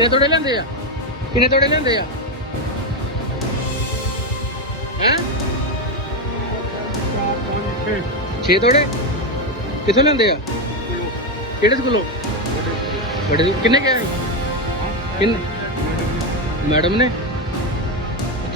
ਕਿੰਨੇ ਤੋੜੇ ਲੈਂਦੇ ਆ? ਕਿੰਨੇ ਤੋੜੇ ਲੈਂਦੇ ਆ? ਹੈ? 6 ਤੋੜੇ ਕਿੱਥੋਂ ਲੈਂਦੇ ਆ? ਕਿਹੜੇ ਸਕੂਲੋਂ? ਬੜੇ ਕਿੰਨੇ ਗਏ ਕਿੰਨੇ ਮੈਡਮ ਨੇ?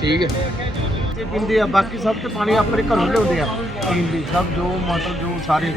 ਠੀਕ ਹੈ। ਤੇ ਪੀਂਦੇ ਆ, ਬਾਕੀ ਸਭ ਤੇ ਪਾਣੀ ਆਪਣੇ ਘਰੋਂ ਲਿਆਉਂਦੇ ਆ। ਪੀਣ ਸਭ ਜੋ ਮਤਲਬ ਜੋ ਸਾਰੇ।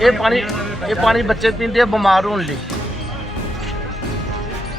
ਇਹ ਪਾਣੀ ਇਹ ਪਾਣੀ ਬੱਚੇ ਪੀਂਦੇ ਆ, ਬਿਮਾਰ ਹੋਣ ਲਈ।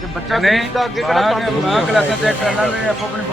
ਤੇ ਬੱਚਾ ਸਰੀਰ ਦਾ ਅੱਗੇ ਕਿਹੜਾ ਤੰਦਰੁਸਤ ਹੋਣਾ ਕਲਾਸਾਂ ਚੈੱਕ ਕਰਨਾ ਨੇ ਆਪੋ ਆਪਣੀ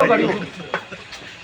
ਪੜ੍ਹੀ ਨਹੀਂ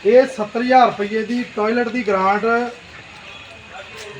ਇਹ 70000 ਰੁਪਏ ਦੀ ਟਾਇਲਟ ਦੀ ਗ੍ਰਾਂਟ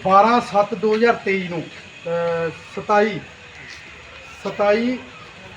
12 7 2023 ਨੂੰ ਅਹ 27 27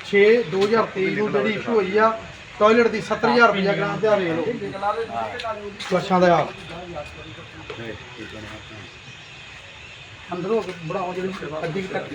6 2023 ਨੂੰ ਜਿਹੜੀ ਇਸ਼ੂ ਹੋਈ ਆ ਟਾਇਲਟ ਦੀ 70000 ਰੁਪਏ ਗ੍ਰਾਂਟ ਤੇ ਆ ਵੇਖ ਲਓ। ਫਲਸ਼ਾਂ ਦਾ ਆ ਅੰਦਰੋਂ ਬੜਾਓ ਜਿਹੜੀ ਅੱਧੀ ਤੱਕ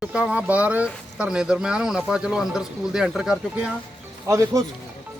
ਚੁੱਕਾ ਹਾਂ ਬਾਹਰ ਧਰਨੇ ਦਰਮਿਆਨ। ਹੁਣ ਆਪਾਂ ਚਲੋ ਅੰਦਰ ਸਕੂਲ ਦੇ ਐਂਟਰ ਕਰ ਚੁੱਕੇ ਹਾਂ ਆ ਵੇਖੋ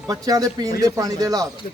ਬੱਚਿਆਂ ਦੇ ਪੀਣ ਦੇ ਪਾਣੀ ਦੇ ਹਾਲਾਤ।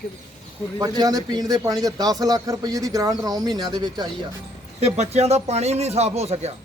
ਬੱਚਿਆਂ ਦੇ ਪੀਣ ਦੇ ਪਾਣੀ ਦੇ 10 ਲੱਖ ਰੁਪਏ ਦੀ ਗ੍ਰਾਂਟ 9 ਮਹੀਨਿਆਂ ਦੇ ਵਿੱਚ ਆਈ ਆ। ਤੇ ਬੱਚਿਆਂ ਦਾ ਪਾਣੀ ਵੀ ਨਹੀਂ ਸਾਫ਼ ਹੋ ਸਕਿਆ।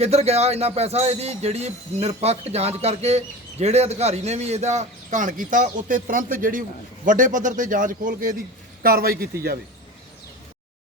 ਕਿੱਧਰ ਗਿਆ ਇੰਨਾ ਪੈਸਾ ਇਹਦੀ ਜਿਹੜੀ ਨਿਰਪੱਖ ਜਾਂਚ ਕਰਕੇ ਜਿਹੜੇ ਅਧਿਕਾਰੀ ਨੇ ਵੀ ਇਹਦਾ ਘਾਣ ਕੀਤਾ ਉੱਤੇ ਤੁਰੰਤ ਜਿਹੜੀ ਵੱਡੇ ਪੱਧਰ ਤੇ ਜਾਂਚ ਖੋਲ ਕੇ ਇਹਦੀ ਕਾਰਵਾਈ ਕੀਤੀ ਜਾਵੇ।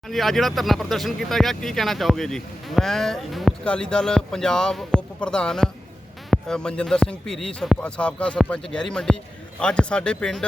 ਹਾਂਜੀ ਅੱਜ ਜਿਹੜਾ ਧਰਨਾ ਪ੍ਰਦਰਸ਼ਨ ਕੀਤਾ ਗਿਆ ਕੀ ਕਹਿਣਾ ਚਾਹੋਗੇ ਜੀ? ਮੈਂ ਯੂਥ ਅਕਾਲੀ ਦਲ ਪੰਜਾਬ ਉਪ ਪ੍ਰਧਾਨ ਮਨਜਿੰਦਰ ਸਿੰਘ ਭੀਰੀ ਸਰਪ- ਸਾਬਕਾ ਸਰਪੰਚ ਗਹਿਰੀ ਮੰਡੀ ਅੱਜ ਸਾਡੇ ਪਿੰਡ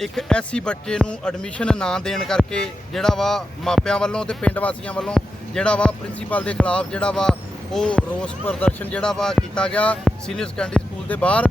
ਇੱਕ ਐਸਸੀ ਬੱਚੇ ਨੂੰ ਐਡਮਿਸ਼ਨ ਨਾ ਦੇਣ ਕਰਕੇ ਜਿਹੜਾ ਵਾ ਮਾਪਿਆਂ ਵੱਲੋਂ ਤੇ ਪਿੰਡ ਵਾਸੀਆਂ ਵੱਲੋਂ ਜਿਹੜਾ ਵਾ ਪ੍ਰਿੰਸੀਪਲ ਦੇ ਖਿਲਾਫ ਜਿਹੜਾ ਵਾ ਉਹ ਰੋਸ ਪ੍ਰਦਰਸ਼ਨ ਜਿਹੜਾ ਵਾ ਕੀਤਾ ਗਿਆ ਸੀਨੀਅਰ ਸੈਕੰਡਰੀ ਸਕੂਲ ਦੇ ਬਾਹਰ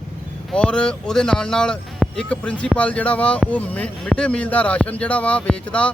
ਔਰ ਉਹਦੇ ਨਾਲ ਨਾਲ ਇੱਕ ਪ੍ਰਿੰਸੀਪਲ ਜਿਹੜਾ ਵਾ ਉਹ ਮਿਡ ਡੇ ਮੀਲ ਦਾ ਰਾਸ਼ਨ ਜਿਹੜਾ ਵਾ ਵੇਚਦਾ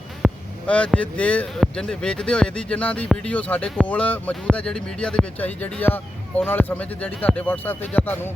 ਅ, ਦੇ ਜਿਹਨੇ ਵੇਚਦੇ ਹੋਏ ਦੀ ਜਿਨ੍ਹਾਂ ਦੀ ਵੀਡੀਓ ਸਾਡੇ ਕੋਲ ਮੌਜੂਦ ਹੈ ਜਿਹੜੀ ਮੀਡੀਆ ਦੇ ਵਿੱਚ ਅਸੀਂ ਜਿਹੜੀ ਆ ਆਉਣ ਵਾਲੇ ਸਮੇਂ 'ਚ ਜਿਹੜੀ ਤੁਹਾਡੇ WhatsApp ਤੇ ਜਾਂ ਤੁਹਾਨੂੰ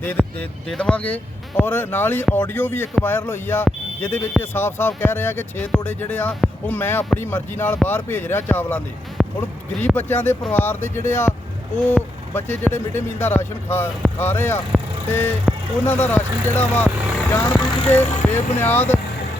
ਦੇ ਦੇ ਦੇਵਾਂਗੇ ਔਰ ਨਾਲ ਹੀ ਆਡੀਓ ਵੀ ਇੱਕ ਵਾਇਰਲ ਹੋਈ ਆ। ਜਿਹਦੇ ਵਿੱਚ ਇਹ ਸਾਫ਼-ਸਾਫ਼ ਕਹਿ ਰਿਹਾ ਕਿ 6 ਤੋੜੇ ਜਿਹੜੇ ਆ, ਉਹ ਮੈਂ ਆਪਣੀ ਮਰਜ਼ੀ ਨਾਲ ਬਾਹਰ ਭੇਜ ਰਿਹਾ ਚਾਵਲਾਂ ਦੇ। ਹੁਣ ਗਰੀਬ ਬੱਚਿਆਂ ਦੇ ਪਰਿਵਾਰ ਦੇ ਜਿਹੜੇ ਆ, ਉਹ ਬੱਚੇ ਜਿਹੜੇ ਮਿਡ ਡੇ ਮੀਲ ਦਾ ਰਾਸ਼ਨ ਖਾ ਖਾ ਰਹੇ ਆ ਤੇ ਉਹਨਾਂ ਦਾ ਰਾਸ਼ਨ ਜਿਹੜਾ ਵਾ ਜਾਣ ਬੁੱਝ ਕੇ ਬੇਬੁਨਿਆਦ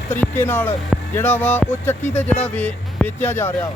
ਤਰੀਕੇ ਨਾਲ ਜਿਹੜਾ ਵਾ, ਉਹ ਚੱਕੀ ਤੇ ਜਿਹੜਾ ਵੇ- ਵੇਚਿਆ ਜਾ ਰਿਹਾ।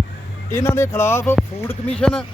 ਇਹਨਾਂ ਦੇ ਖਿਲਾਫ ਫੂਡ ਕਮਿਸ਼ਨ,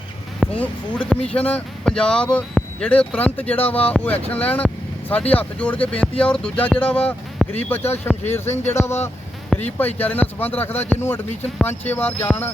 ਫੂ- ਫੂਡ ਕਮਿਸ਼ਨ ਪੰਜਾਬ ਜਿਹੜੇ ਤੁਰੰਤ ਜਿਹੜਾ ਵਾ, ਉਹ ਐਕਸ਼ਨ ਲੈਣ। ਸਾਡੀ ਹੱਥ ਜੋੜ ਕੇ ਬੇਨਤੀ ਆ ਔਰ ਦੂਜਾ ਜਿਹੜਾ ਵਾ ਗਰੀਬ ਬੱਚਾ ਸ਼ਮਸ਼ੇਰ ਸਿੰਘ ਜਿਹੜਾ ਵਾ, ਗਰੀਬ ਭਾਈਚਾਰੇ ਨਾਲ ਸੰਬੰਧ ਰੱਖਦਾ, ਜਿਹਨੂੰ ਐਡਮਿਸ਼ਨ 5-6 ਵਾਰ ਜਾਣ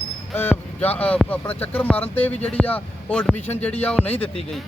ਜਾ- ਆਪਣਾ ਚੱਕਰ ਮਾਰਨ ਤੇ ਵੀ ਜਿਹੜੀ ਆ, ਉਹ ਐਡਮਿਸ਼ਨ ਜਿਹੜੀ ਆ, ਉਹ ਨਹੀਂ ਦਿੱਤੀ ਗਈ।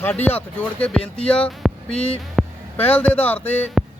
ਸਾਡੀ ਹੱਥ ਜੋੜ ਕੇ ਬੇਨਤੀ ਆ ਵੀ ਪਹਿਲ ਦੇ ਆਧਾਰ ਤੇ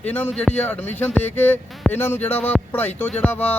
ਇਹਨਾਂ ਨੂੰ ਜਿਹੜੀ ਆ ਐਡਮਿਸ਼ਨ ਦੇ ਕੇ ਇਹਨਾਂ ਨੂੰ ਜਿਹੜਾ ਵਾ, ਪੜ੍ਹਾਈ ਤੋਂ ਜਿਹੜਾ ਵਾ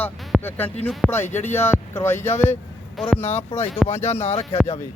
ਕੰਟੀਨਿਊ ਪੜ੍ਹਾਈ ਜਿਹੜੀ ਆ, ਕਰਵਾਈ ਜਾਵੇ ਔਰ ਨਾ ਪੜ੍ਹਾਈ ਤੋਂ ਵਾਂਝਾ ਨਾ ਰੱਖਿਆ ਜਾਵੇ।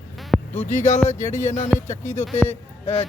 ਦੂਜੀ ਗੱਲ ਜਿਹੜੀ ਇਹਨਾਂ ਨੇ ਚੱਕੀ ਦੇ ਉੱਤੇ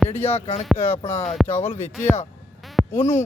ਜਿਹੜੀ ਆ ਕਣਕ ਆਪਣਾ ਚਾਵਲ ਵੇਚੇ ਆ, ਉਹਨੂੰ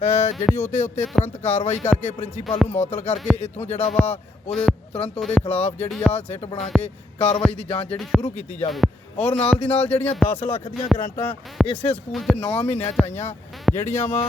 ਜਿਹੜੀ ਉਹਦੇ ਉੱਤੇ ਤੁਰੰਤ ਕਾਰਵਾਈ ਕਰਕੇ ਪ੍ਰਿੰਸੀਪਲ ਨੂੰ ਮੁਅੱਤਲ ਕਰਕੇ ਇੱਥੋਂ ਜਿਹੜਾ ਵਾ ਉਹਦੇ ਤੁਰੰਤ ਉਹਦੇ ਖਿਲਾਫ ਜਿਹੜੀ ਆ ਸਿੱਟ ਬਣਾ ਕੇ ਕਾਰਵਾਈ ਦੀ ਜਾਂਚ ਜਿਹੜੀ ਸ਼ੁਰੂ ਕੀਤੀ ਜਾਵੇ। ਔਰ ਨਾਲ ਦੀ ਨਾਲ ਜਿਹੜੀਆਂ 10 ਲੱਖ ਦੀਆਂ ਗ੍ਰਾਂਟਾਂ ਇਸੇ ਸਕੂਲ 'ਚ 9 ਮਹੀਨਿਆਂ 'ਚ ਆਈਆਂ, ਜਿਹੜੀਆਂ ਵਾ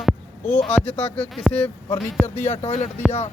ਉਹ ਅੱਜ ਤੱਕ ਕਿਸੇ ਫਰਨੀਚਰ ਦੀ ਆ, ਟਾਇਲਟ ਦੀ ਆ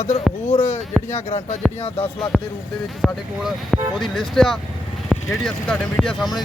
ਅਦਰ ਹੋਰ ਜਿਹੜੀਆਂ ਗ੍ਰਾਂਟਾਂ ਜਿਹੜੀਆਂ 10 ਲੱਖ ਦੇ ਰੂਪ ਦੇ ਵਿੱਚ ਸਾਡੇ ਕੋਲ ਉਹਦੀ ਲਿਸਟ ਆ, ਜਿਹੜੀ ਅਸੀਂ ਤੁਹਾਡੇ ਮੀਡੀਆ ਸਾਹਮਣੇ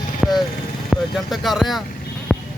ਜਨਤਕ ਕਰ ਰਹੇ ਹਾਂ।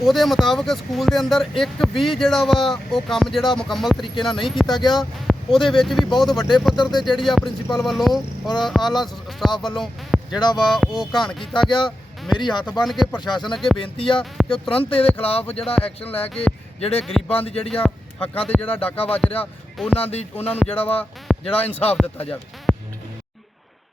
ਉਹਦੇ ਮੁਤਾਬਕ ਸਕੂਲ ਦੇ ਅੰਦਰ ਇੱਕ ਵੀ ਜਿਹੜਾ ਵਾ ਉਹ ਕੰਮ ਜਿਹੜਾ ਮੁਕੰਮਲ ਤਰੀਕੇ ਨਾਲ ਨਹੀਂ ਕੀਤਾ ਗਿਆ। ਉਹਦੇ ਵਿੱਚ ਵੀ ਬਹੁਤ ਵੱਡੇ ਪੱਧਰ ਤੇ ਜਿਹੜੀ ਆ ਪ੍ਰਿੰਸੀਪਲ ਵੱਲੋਂ ਔਰ ਆਲਾ ਸਟਾਫ ਵੱਲੋਂ ਜਿਹੜਾ ਵਾ ਉਹ ਘਾਣ ਕੀਤਾ ਗਿਆ। ਮੇਰੀ ਹੱਥ ਬੰਨ ਕੇ ਪ੍ਰਸ਼ਾਸਨ ਅੱਗੇ ਬੇਨਤੀ ਆ ਕਿ ਉਹ ਤੁਰੰਤ ਇਹਦੇ ਖਿਲਾਫ ਜਿਹੜਾ ਐਕਸ਼ਨ ਲੈ ਕੇ ਜਿਹੜੇ ਗਰੀਬਾਂ ਦੀ ਜਿਹੜੀਆਂ ਹੱਕਾਂ ਤੇ ਜਿਹੜਾ ਡਾਕਾ ਵੱਜ ਰਿਹਾ ਉਹਨਾਂ ਦੀ ਉਹਨਾਂ ਨੂੰ ਜਿਹੜਾ ਵਾ ਜਿਹੜਾ ਇਨਸਾਫ ਦਿੱਤਾ ਜਾਵੇ।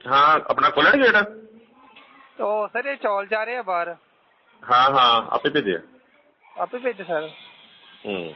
ਹਾਂ ਆਪਣਾ ਖੋਲਣ ਗੇਟ? ਉਹ ਸਰ ਇਹ ਚੌਲ ਜਾ ਰਹੇ ਆ ਬਾਹਰ। ਹਾਂ ਹਾਂ ਆਪੇ ਭੇਜਿਆ ਆਪੇ ਭੇਜ ਸਰ। ਹੂੰ।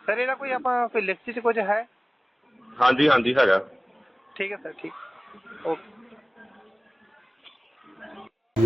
ਸਰ ਇਹਦਾ ਕੋਈ ਆਪਾਂ ਕੋਈ ਲਿਖਤ ਚ ਕੁਝ ਹੈ? ਹਾਂਜੀ ਹਾਂਜੀ ਹੈਗਾ। ਠੀਕ ਹੈ ਸਰ ਠੀਕ। ਓਕੇ।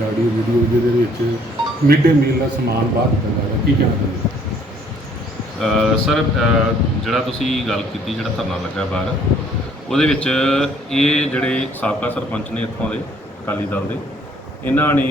ਆਡੀਓ ਵੀਡੀਓ ਜਿਹਦੇ ਵਿੱਚ ਮਿਡ ਮੀਲ ਦਾ ਸਮਾਨ ਬਾਹਰ ਨਿਕਲਦਾ ਹੈ ਕੀ? ਅ, ਸਰ ਜਿਹੜਾ ਤੁਸੀਂ ਗੱਲ ਕੀਤੀ ਜਿਹੜਾ ਧਰਨਾ ਲੱਗਾ ਬਾਹਰ ਉਹਦੇ ਵਿੱਚ ਇਹ ਜਿਹੜੇ ਸਾਬਕਾ ਸਰਪੰਚ ਨੇ ਇੱਥੋਂ ਦੇ ਅਕਾਲੀ ਦਲ ਦੇ। ਇਹਨਾਂ ਨੇ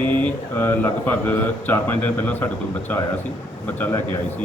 ਲਗਭਗ 4-5 ਦਿਨ ਪਹਿਲਾਂ ਸਾਡੇ ਕੋਲ ਬੱਚਾ ਆਇਆ ਸੀ। ਬੱਚਾ ਲੈ ਕੇ ਆਈ ਸੀ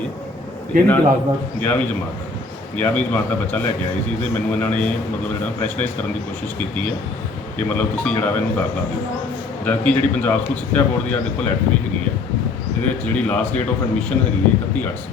ਕਿਹੜੀ ਇਹਨਾਂ- ਕਲਾਸ ਦਾ? 11ਵੀਂ ਜਮਾਤ 11ਵੀਂ ਜਮਾਤ ਦਾ ਬੱਚਾ ਲੈ ਕੇ ਆਈ ਸੀ ਤੇ ਮੈਨੂੰ ਇਹਨਾਂ ਨੇ ਮਤਲਬ ਜਿਹੜਾ ਪ੍ਰੈਸ਼ਰਾਈਜ਼ ਕਰਨ ਦੀ ਕੋਸ਼ਿਸ਼ ਕੀਤੀ ਹੈ ਕਿ ਮਤਲਬ ਤੁਸੀਂ ਜਿਹੜਾ ਇਹਨੂੰ ਦਾਖਲਾ ਦਿਓ। ਜਦਕਿ ਜਿਹੜੀ ਪੰਜਾਬ ਸਕੂਲ ਸਿੱਖਿਆ ਬੋਰਡ ਦੀ ਆ ਦੇਖੋ ਲੈਟਰ ਵੀ ਹੈਗੀ ਹੈ ਇਹਦੇ ਵਿੱਚ ਜਿਹੜੀ ਲਾਸਟ ਡੇਟ ਆਫ ਐਡਮਿਸ਼ਨ ਹੈਗੀ ਹੈ 31 8 ਸੀ।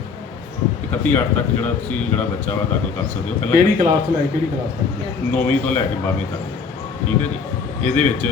31 8 ਤੱਕ ਜਿਹੜਾ ਤੁਸੀਂ ਜਿਹੜਾ ਬੱਚਾ ਵਾ ਦਾਖਲ ਕਰ ਸਕਦੇ ਹੋ। ਕਿਹੜੀ ਕਲਾਸ ਤੋਂ ਲੈ ਕੇ ਕਿਹੜੀ ਕਲਾਸ ਤੱਕ? 9ਵੀਂ ਤੋਂ ਲੈ ਕੇ 12ਵੀਂ ਤੱਕ। ਠੀਕ ਹੈ ਜੀ? ਇਹਦੇ ਵਿੱਚ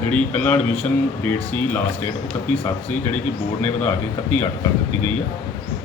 ਜਿਹੜੀ ਪਹਿਲਾਂ ਐਡਮਿਸ਼ਨ ਡੇਟ ਸੀ ਲਾਸਟ ਡੇਟ ਉਹ 31 7 ਸੀ, ਜਿਹੜੀ ਕਿ ਬੋਰਡ ਨੇ ਵਧਾ ਕੇ 31 8 ਕਰ ਦਿੱਤੀ ਗਈ ਆ।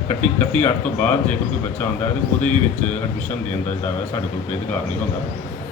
31 31 8 ਤੋਂ ਬਾਅਦ ਜੇਕਰ ਕੋਈ ਬੱਚਾ ਆਉਂਦਾ ਹੈ ਤੇ ਉਹਦੇ ਵਿੱਚ ਐਡਮਿਸ਼ਨ ਦੇਣ ਦਾ ਜਿਹੜਾ ਹੈ ਸਾਡੇ ਕੋਲ ਕੋਈ ਅਧਿਕਾਰ ਨਹੀਂ ਹੁੰਦਾ।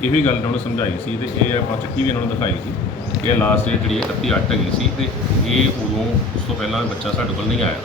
ਇਹ ਵੀ ਗੱਲ ਇਹਨਾਂ ਨੂੰ ਸਮਝਾਈ ਸੀ ਤੇ ਇਹ ਆਪਾਂ ਚਿੱਠੀ ਵੀ ਇਹਨਾਂ ਨੂੰ ਦਿਖਾਈ ਸੀ ਕਿ ਲਾਸਟ ਡੇਟ ਜਿਹੜੀ ਹੈ 31 8 ਹੈਗੀ ਸੀ ਤੇ ਇਹ ਉਦੋਂ, ਉਸ ਤੋਂ ਪਹਿਲਾਂ ਬੱਚਾ ਸਾਡੇ ਕੋਲ ਨਹੀਂ ਆਇਆ।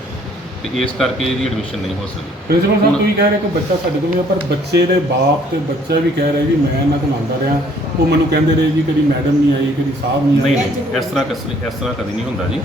ਤੇ ਇਸ ਕਰਕੇ ਇਹਦੀ ਐਡਮਿਸ਼ਨ ਨਹੀਂ ਹੋ ਸਕੀ। ਪ੍ਰਿੰਸੀਪਲ ਸਾਹਿਬ ਤੁਸੀਂ ਕਹਿ ਰਹੇ ਕਿ ਬੱਚਾ ਸਾਡੇ ਕੋਲ ਆ, ਪਰ ਬੱਚੇ ਦੇ ਬਾਪ ਤੇ ਬੱਚਾ ਵੀ ਕਹਿ ਰਿਹਾ ਜੀ ਮੈਂ ਇਹਨਾਂ ਕੋਲ ਆਉਂਦਾ ਰਿਹਾ। ਉਹ ਮੈਨੂੰ ਕਹਿੰਦੇ ਰਹੇ ਜੀ ਕਦੀ ਮੈਡਮ ਨਹੀਂ ਆਈ ਕਦੀ ਸਾਹਿਬ ਨਹੀਂ ਨਹੀਂ ਆਏ। ਨਹੀਂ ਇਸ ਤਰ੍ਹਾਂ ਕਸ ਇਸ ਤਰ੍ਹਾਂ ਕਦੀ ਨਹੀਂ ਹੁੰਦਾ ਜੀ।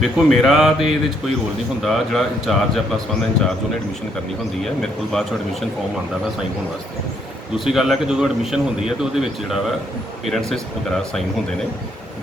ਵੇਖੋ ਮੇਰਾ ਤੇ ਇਹਦੇ ਵਿੱਚ ਕੋਈ ਰੋਲ ਨਹੀਂ ਹੁੰਦਾ। ਜਿਹੜਾ ਇੰਚਾਰਜ ਹੈ ਪਲੱਸ 1 ਦਾ ਇੰਚਾਰਜ ਉਹਨੇ ਐਡਮਿਸ਼ਨ ਕਰਨੀ ਹੁੰਦੀ ਹੈ ਮੇਰੇ ਕੋਲ ਬਾਅਦ ਚੋਂ ਐਡਮਿਸ਼ਨ ਫਾਰਮ ਆਉਂਦਾ ਵਾ ਸਾਈਨ ਹੋਣ ਵਾਸਤੇ। ਦੂਸਰੀ ਗੱਲ ਹੈ ਕਿ ਜਦੋਂ ਐਡਮਿਸ਼ਨ ਹੁੰਦੀ ਹੈ ਤੇ ਉਹਦੇ ਵਿੱਚ ਜਿਹੜਾ ਵਾ ਪੇਰੈਂਟਸ ਵਗੈਰਾ ਸਾਈਨ ਹੁੰਦੇ ਨੇ।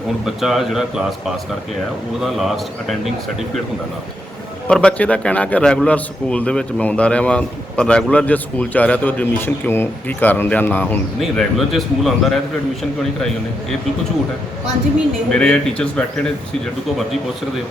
ਹੁਣ ਬੱਚਾ ਜਿਹੜਾ ਕਲਾਸ ਪਾਸ ਕਰਕੇ ਆਇਆ ਉਹਦਾ ਲਾਸਟ ਅਟੈਂਡਿੰਗ ਸਰਟੀਫਿਕੇਟ ਹੁੰਦਾ ਨਾਲ। ਪਰ ਬੱਚੇ ਦਾ ਕਹਿਣਾ ਕਿ ਰੈਗੂਲਰ ਸਕੂਲ ਦੇ ਵਿੱਚ ਮੈਂ ਆਉਂਦਾ ਰਿਹਾ ਵਾਂ ਪਰ ਰੈਗੂਲਰ ਜੇ ਸਕੂਲ ਚ ਆ ਰਿਹਾ ਤੇ ਉਹ ਐਡਮਿਸ਼ਨ ਕਿਉਂ ਕੀ ਕਾਰਨ ਰਿਹਾ ਨਾ ਹੁਣ। ਨਹੀਂ ਰੈਗੂਲਰ ਜੇ ਸਕੂਲ ਆਉਂਦਾ ਰਿਹਾ ਤੇ ਫਿਰ ਐਡਮਿਸ਼ਨ ਕਿਉਂ ਨਹੀਂ ਕਰਾਈ ਉਹਨੇ? ਇਹ ਬਿਲਕੁਲ ਝੂਠ ਹੈ। 5 ਮਹੀਨੇ ਮੇਰੇ ਟੀਚਰਸ ਬੈਠੇ ਨੇ ਤੁਸੀਂ ਜਦੋਂ ਕੋ ਮਰਜ਼ੀ ਪੁੱਛ ਸਕਦੇ ਹੋ।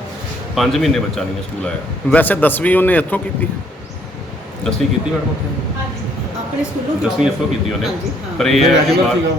5 ਮਹੀਨੇ ਬੱਚਾ ਨਹੀਂ ਸਕੂਲ ਆਇਆ। ਵੈਸੇ 10ਵੀਂ ਉਹਨੇ ਇੱਥੋਂ ਕੀਤੀ ਦਸਵੀਂ ਕੀਤੀ ਮੈਡਮ ਉੱਥੇ? ਆਪਣੇ ਸਕੂਲੋਂ ਦਸਵੀਂ ਇੱਥੋਂ ਕੀਤੀ ਉਹਨੇ। ਪਰ ਇਹ ਹੈ ਕਿ।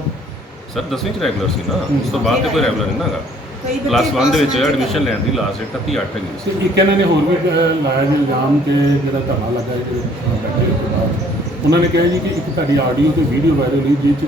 ਸਰ ਦਸਵੀਂ ਚ ਰੈਗੂਲਰ ਸੀ ਨਾ ਉਸ ਤੋਂ ਬਾਅਦ ਤੇ ਕੋਈ ਰੈਗੂਲਰ ਨਹੀਂ ਨਾਗਾ ਕਈ ਬੱਚੇ ਕਲਾਸ 1 ਦੇ ਵਿੱਚ ਐਡਮਿਸ਼ਨ ਲੈਣ ਦੀ ਲਾਸਟ ਡੇਟ 31 8 ਹੈਗੀ ਸੀ। ਤੇ ਇੱਕ ਇਹਨਾਂ ਨੇ ਹੋਰ ਵੀ ਅਹ, ਲਾਇਆ ਜੀ ਇਲਜ਼ਾਮ ਕਿ ਜਿਹੜਾ ਧਰਨਾ ਲੱਗਾ ਜਿਹੜੇ ਅਹ, ਬੈਠੇ ਉਸ ਤੋਂ ਬਾਅਦ। ਉਹਨਾਂ ਨੇ ਕਿਹਾ ਜੀ ਕਿ ਇੱਕ ਤੁਹਾਡੀ ਆਡੀਓ ਤੇ ਵੀਡੀਓ ਵਾਇਰਲ ਹੋਈ ਜਿਸ 'ਚ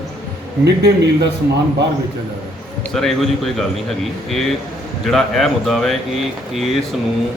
ਮਿਡ ਡੇ ਮੀਲ ਦਾ ਸਮਾਨ ਬਾਹਰ ਵੇਚਿਆ ਜਾ ਰਿਹਾ ਹੈ। ਸਰ ਇਹੋ ਜੀ ਕੋਈ ਗੱਲ ਨਹੀਂ ਹੈਗੀ। ਇਹ ਜਿਹੜਾ ਇਹ ਮੁੱਦਾ ਹੈ ਇਹ ਇਸ ਨੂੰ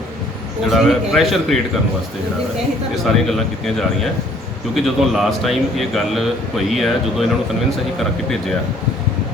ਜਿਹੜਾ ਹੈ ਪ੍ਰੈਸ਼ਰ ਕ੍ਰੀਏਟ ਕਰਨ ਵਾਸਤੇ ਜਿਹੜਾ ਹੈ ਇਹ ਸਾਰੀਆਂ ਗੱਲਾਂ ਕੀਤੀਆਂ ਜਾ ਰਹੀਆਂ। ਕਿਉਂਕਿ ਜਦੋਂ ਲਾਸਟ ਟਾਈਮ ਇਹ ਗੱਲ ਹੋਈ ਹੈ ਜਦੋਂ ਇਹਨਾਂ ਨੂੰ ਕਨਵਿੰਸ ਅਸੀਂ ਕਰਕੇ ਭੇਜਿਆ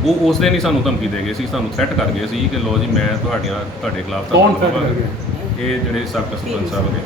ਉਹ ਉਸ ਦਿਨ ਹੀ ਸਾਨੂੰ ਧਮਕੀ ਦੇ ਗਏ ਸੀ ਸਾਨੂੰ ਥ੍ਰੈਟ ਕਰ ਗਏ ਸੀ ਕਿ ਲੋ ਜੀ ਮੈਂ ਤੁਹਾਡੀਆਂ ਤੁਹਾਡੇ ਖਿਲਾਫ ਕੌਣ threat ਕਰ। ਇਹ ਜਿਹੜੇ ਸਾਬਕਾ ਸਰਪੰਚ ਸਾਹਿਬ ਨੇ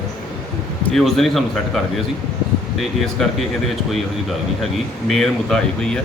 ਇਹ ਉਸ ਦਿਨ ਹੀ ਸਾਨੂੰ ਥ੍ਰੈਟ ਕਰ ਗਏ ਸੀ ਤੇ ਇਸ ਕਰਕੇ ਇਹਦੇ ਵਿੱਚ ਕੋਈ ਇਹੋ ਜਿਹੀ ਗੱਲ ਨਹੀਂ ਹੈਗੀ। ਮੇਨ ਮੁੱਦਾ ਇਹੋ ਹੀ ਹੈ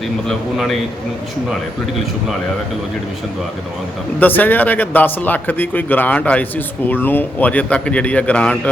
ਤੇ ਮਤਲਬ ਉਹਨਾਂ ਨੇ ਇਹਨੂੰ ਇਸ਼ੂ ਬਣਾ ਲਿਆ ਪੋਲੀਟੀਕਲ ਇਸ਼ੂ ਬਣਾ ਲਿਆ ਹੈ ਕਿ ਲੋ ਜੀ ਐਡਮਿਸ਼ਨ ਦਵਾ ਕੇ ਦਵਾਂਗੇ ਤੁਹਾਨੂੰ ਦੱਸਿਆ ਜਾ ਰਿਹਾ ਕਿ 10 ਲੱਖ ਦੀ ਕੋਈ ਗ੍ਰਾਂਟ ਆਈ ਸੀ ਸਕੂਲ ਨੂੰ ਉਹ ਅਜੇ ਤੱਕ ਜਿਹੜੀ ਹੈ ਗ੍ਰਾਂਟ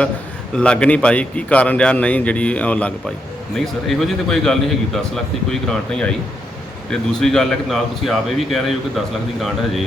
ਲੱਗ ਨਹੀਂ ਪਾਈ। ਕੀ ਕਾਰਨ ਰਿਹਾ? ਨਹੀਂ ਜਿਹੜੀ ਉਹ ਲੱਗ ਪਾਈ। ਨਹੀਂ ਸਰ ਇਹੋ ਜਿਹੀ ਤੇ ਕੋਈ ਗੱਲ ਨਹੀਂ ਹੈਗੀ। 10 ਲੱਖ ਦੀ ਕੋਈ ਗ੍ਰਾਂਟ ਨਹੀਂ ਆਈ। ਤੇ ਦੂਸਰੀ ਗੱਲ ਹੈ ਕਿ ਨਾਲ ਤੁਸੀਂ ਆਪ ਇਹ ਵੀ ਕਹਿ ਰਹੇ ਹੋ ਕਿ 10 ਲੱਖ ਦੀ ਗ੍ਰਾਂਟ ਹਜੇ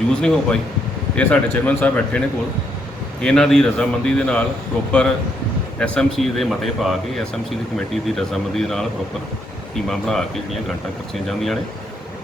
ਯੂਜ਼ ਨਹੀਂ ਹੋ ਪਾਈ। ਇਹ ਸਾਡੇ ਚੇਅਰਮੈਨ ਸਾਹਿਬ ਬੈਠੇ ਨੇ ਕੋਲ। ਇਹਨਾਂ ਦੀ ਰਜ਼ਾਮੰਦੀ ਦੇ ਨਾਲ ਪ੍ਰੋਪਰ ਐਸਐਮਸੀ ਦੇ ਮਤੇ ਪਾ ਕੇ ਐਸਐਮਸੀ ਦੀ ਕਮੇਟੀ ਦੀ ਰਜ਼ਾਮੰਦੀ ਦੇ ਨਾਲ ਪ੍ਰੋਪਰ ਟੀਮਾਂ ਬਣਾ ਕੇ ਜਿਹੜੀਆਂ ਗ੍ਰਾਂਟਾਂ ਖਰਚੀਆਂ ਜਾਂਦੀਆਂ ਨੇ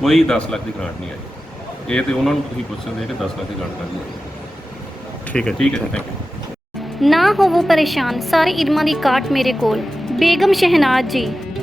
ਕੋਈ 10 ਲੱਖ ਦੀ ਗ੍ਰਾਂਟ ਨਹੀਂ ਆਈ। ਇਹ ਤੇ ਉਹਨਾਂ ਨੂੰ ਤੁਸੀਂ ਪੁੱਛ ਸਕਦੇ ਹੋ ਕਿ 10 ਲੱਖ ਦੀ ਗ੍ਰਾਂਟ ਕਾਹਦੀ ਹੈ। ਠੀਕ ਹੈ ਠੀਕ ਹੈ ਥੈਂਕ ਯੂ ਨਾ ਹੋਵੋ ਪਰੇਸ਼ਾਨ ਸਾਰੇ ਇਲਮਾਂ ਦੀ ਕਾਟ ਮੇਰੇ ਕੋਲ। ਬੇਗਮ ਸ਼ਹਿਨਾਜ਼ ਜੀ।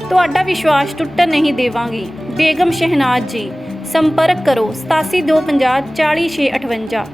ਤੁਹਾਡਾ ਵਿਸ਼ਵਾਸ ਟੁੱਟਣ ਨਹੀਂ ਦੇਵਾਂਗੀ। ਬੇਗਮ ਸ਼ਹਿਨਾਜ਼ ਜੀ ਸੰਪਰਕ ਕਰੋ 8725 40658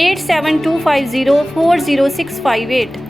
8725040658